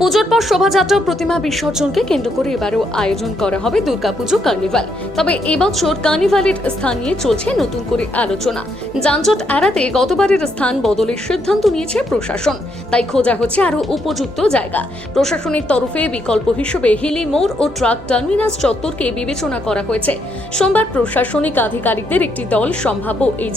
পর শোভাযাত্রা প্রতিমা বিসর্জনকে কেন্দ্র করে এবারও আয়োজন করা হবে দুর্গাপুজো, কার্নিভাল। তবে এবছর কার্নিভালের স্থান নিয়ে চলছে নতুন করে আলোচনা। যানজট এড়াতে গতবারের স্থান বদলের সিদ্ধান্ত নিয়েছে প্রশাসন। তাই খোঁজা হচ্ছে আরও উপযুক্ত জায়গা। প্রশাসনের তরফে বিকল্প হিসেবে হিলি মোড় ও ট্রাক টার্মিনাস চত্বরকে বিবেচনা করা হয়েছে। সোমবার প্রশাসনিক আধিকারিকদের একটি দল সম্ভাব্য এই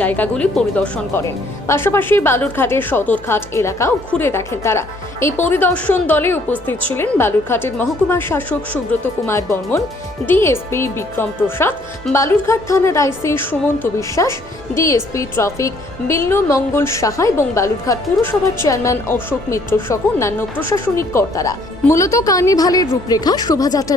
জায়গাগুলি পরিদর্শন করেন। পাশাপাশি বালুরঘাটের সদরঘাট এলাকাও ঘুরে দেখেন তারা। এই পরিদর্শন দলে উপস্থিত ছিলেন বালুরঘাটের মহকুমা শাসক সুব্রত কুমার বর্মন, ডিএসপি বিক্রম প্রসাদ, বালুরঘাট থানার IC Sumanta Biswas, DSP traffic Bilwamangal Saha এবং বালুরঘাট পুরসভার চেয়ারম্যান অশোক মিত্র সহ অন্যান্য প্রশাসনিক কর্তারা। মূলত কার্নিভালের রূপরেখা, শোভাযাত্রা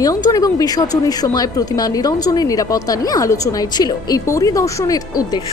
নিয়ন্ত্রণ এবং বিসর্জনের সময় প্রতিমা নিরঞ্জনের নিরাপত্তা নিয়ে আলোচনায় ছিল এই পরিদর্শনের উদ্দেশ্য।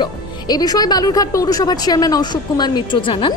এ বিষয়ে বালুরঘাট পৌরসভার চেয়ারম্যান অশোক কুমার মিত্র জানান।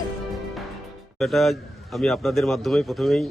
আমি আপনাদের মাধ্যমে প্রথমেই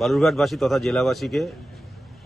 বালুরঘাটবাসী তথা জেলাবাসীকে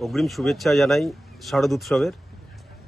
অগ্রিম শুভেচ্ছা জানাই শারদ উৎসবের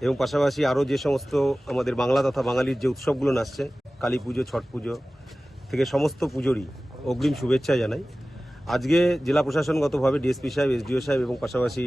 এবং পাশাপাশি আরও যে সমস্ত আমাদের বাংলা তথা বাঙালির যে উৎসবগুলো নাচছে, কালী পুজো, ছট পুজো থেকে সমস্ত পুজোরই অগ্রিম শুভেচ্ছা জানাই। আজকে জেলা প্রশাসনগতভাবে ডিএসপি সাহেব এসডিও সাহেব এবং পাশাপাশি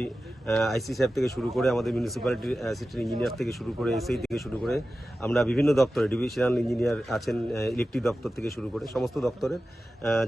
আইসি সাহেব থেকে শুরু করে আমাদের মিউনিসিপ্যালিটির অ্যাসিস্ট্যান্ট ইঞ্জিনিয়ার থেকে শুরু করে এসআই থেকে শুরু করে আমরা বিভিন্ন দপ্তরে ডিভিশনাল ইঞ্জিনিয়ার আছেন ইলেকট্রিক দপ্তর থেকে শুরু করে সমস্ত দপ্তরের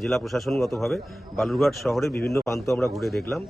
জেলা প্রশাসনগতভাবে বালুরঘাট শহরে বিভিন্ন প্রান্ত আমরা ঘুরে দেখলাম।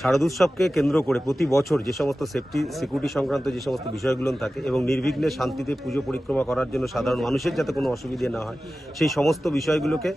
শারদোৎসবকে কেন্দ্র করে প্রতি বছর যে সমস্ত সেফটি সিকিউরিটি সংক্রান্ত যে সমস্ত বিষয়গুলো থাকে এবং নির্বিঘ্নে শান্তিতে পুজো পরিক্রমা করার জন্য সাধারণ মানুষের যাতে কোনো অসুবিধে না হয়, সেই সমস্ত বিষয়গুলোকে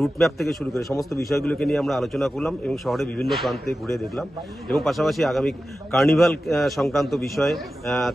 রুটম্যাপ থেকে শুরু করে সমস্ত বিষয়গুলোকে নিয়ে আমরা আলোচনা করলাম এবং শহরে বিভিন্ন প্রান্তে ঘুরে দেখলাম এবং পাশাপাশি আগামী কার্নিভাল সংক্রান্ত বিষয়ে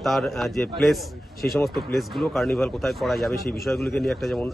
তার যে প্লেস সেই সমস্ত প্লেসগুলো কার্নিভাল কোথায় করা যাবে সেই বিষয়গুলোকে নিয়ে একটা যেমন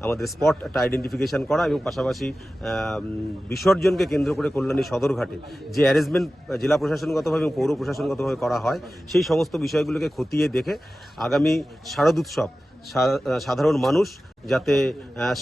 আমাদের স্পট একটা আইডেন্টিফিকেশন করা এবং পাশাপাশি বিসর্জনকে কেন্দ্র করে কল্যাণী সদরঘাটে যে অ্যারেঞ্জমেন্ট জেলা প্রশাসনগতভাবে এবং পৌর প্রশাসনগতভাবে করা হয়, সেই সমস্ত বিষয়গুলোকে খতিয়ে দেখে আগামী শারদ উৎসব সাধারণ মানুষ যাতে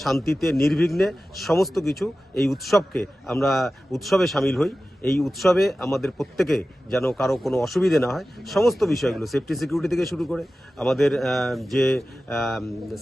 শান্তিতে, নির্বিঘ্নে সমস্ত কিছু এই উৎসবকে আমরা উৎসবে সামিল হই। এই উৎসবে আমাদের প্রত্যেকে যেন কারও কোনো অসুবিধে না হয়, সমস্ত বিষয়গুলো সেফটি সিকিউরিটি থেকে শুরু করে আমাদের যে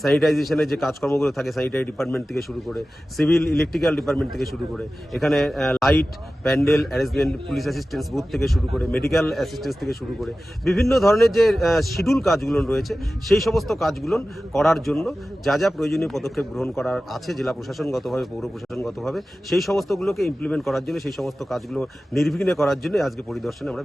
স্যানিটাইজেশনের যে কাজকর্মগুলো থাকে স্যানিটারি ডিপার্টমেন্ট থেকে শুরু করে সিভিল ইলেকট্রিক্যাল ডিপার্টমেন্ট থেকে শুরু করে, এখানে light pandal arrangement police assistance booth থেকে শুরু করে মেডিকেল অ্যাসিস্ট্যান্স থেকে শুরু করে, বিভিন্ন ধরনের যে শিডিউল কাজগুলো রয়েছে, সেই সমস্ত কাজগুলো করার জন্য যা যা প্রয়োজনীয় পদক্ষেপ গ্রহণ করার আছে, জেলা প্রশাসনগতভাবে, পৌর প্রশাসনগতভাবে, সেই সমস্তগুলোকে ইমপ্লিমেন্ট করার জন্য সেই সমস্ত কাজগুলো নির্বিঘ্নে করার জন্য আজকে পরিদর্শনে আমরা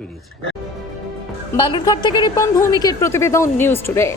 বেরিয়েছি। বালুরঘাট থেকে রিপন ভৌমিকের প্রতিবেদন নিউজ টুডে।